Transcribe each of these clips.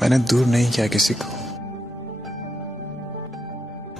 मैंने दूर नहीं किया किसी को।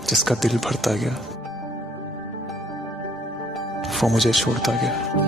जिसका दिल भरता गया वो मुझे छोड़ता गया।